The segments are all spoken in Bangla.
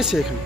এসে এখানে।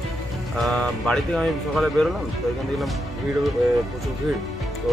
বাড়ি থেকে আমি সকালে বেরোলাম তো এখানে দেখলাম ভিড় প্রচুর ভিড়। তো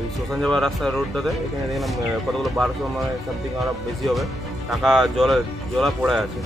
এই শ্মশান যাওয়ার রাস্তা রোডটাতে এখানে দেখলাম কতগুলো বারোশো মানে সামথিং আরও বেশি হবে। টাকা জলে জলা পড়ে আছে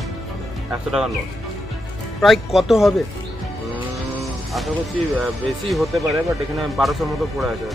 একশো টাকার নোট। প্রায় কত হবে? আশা করছি বেশি হতে পারে বাট এখানে বারোশোর মতো পড়ে আছে।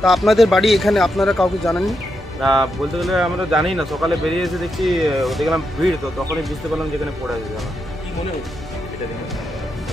তা আপনাদের বাড়ি এখানে আপনারা কাউকে জানাননি? না বলতে গেলে আমরা জানি না সকালে বেরিয়ে এসে দেখছি দেখলাম ভিড় তো তখনই বুঝতে পারলাম যে এখানে পড়ে আছে। কি মনে হচ্ছে? এটা দেখে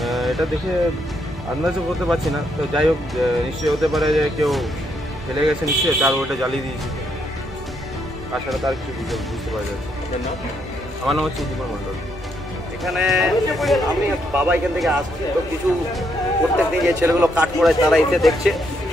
আহ, এটা দেখে আন্দাজও করতে পারছি না। তো যাই হোক নিশ্চয়ই হতে পারে যে কেউ ফেলে গেছে নিশ্চয়ই তার ওটা জ্বালিয়ে দিয়েছে। তাছাড়া তার কিছু বুঝতে বুঝতে পারা যাচ্ছে। আমার নাম হচ্ছে জীবন মণ্ডল। এখানে আমি বাবা এখান থেকে আসছে তো কিছু প্রত্যেক দিন যে ছেলেগুলো কাঠ পড়ায় তারা এসে দেখছে।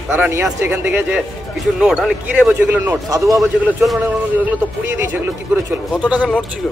তারা নিয়ে আসছে এখান থেকে যে কিছু নোট। আমি কি রে বলছে এগুলো নোট? সাধু বাবা যেগুলো চলবে না? এগুলো তো পুড়িয়ে দিয়েছে এগুলো কি করে চলবে? কত টাকার নোট ছিল?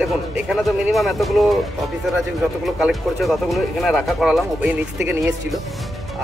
দেখুন, এখানে তো মিনিমাম এতগুলো অফিসার আছে, যতগুলো কালেক্ট করছে, ততগুলো এখানে রাখা করালাম এই নিচ থেকে নিয়ে এসেছিল।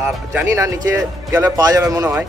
আর জানি না নিচে গেলে পাওয়া যাবে মনে হয়,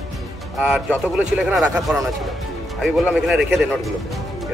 আর যতগুলো ছিল এখানে রাখা করানো ছিল। আমি বললাম, এখানে রেখে দে নোটগুলো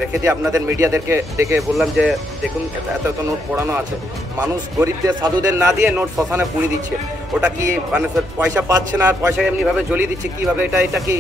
রেখে দিয়ে আপনাদের মিডিয়াদেরকে ডেকে বললাম যে, দেখুন, এত এত নোট পড়ানো আছে। মানুষ গরিবদের, সাধুদের না দিয়ে নোট শ্মশানে পুড়িয়ে দিচ্ছে। ওটা কি মানে পয়সা পাচ্ছে না, আর পয়সা এমনিভাবে জ্বলিয়ে দিচ্ছে? কীভাবে? এটা এটা কি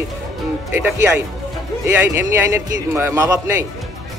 এটা কি আইন? এই আইন, এমনি আইনের কি মা বাপ নেই?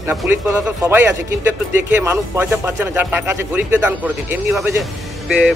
না পুলিশ প্রশাসন সবাই আছে কিন্তু একটু দেখে মানুষ পয়সা পাচ্ছে না যার টাকা আছে গরিবকে দান করে দিন। এমনিভাবে যে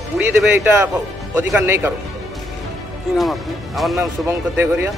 পুড়িয়ে দেবে এটা অধিকার নেই কারও। কি নাম আপনি? আমার নাম শুভঙ্কর দেগরিয়া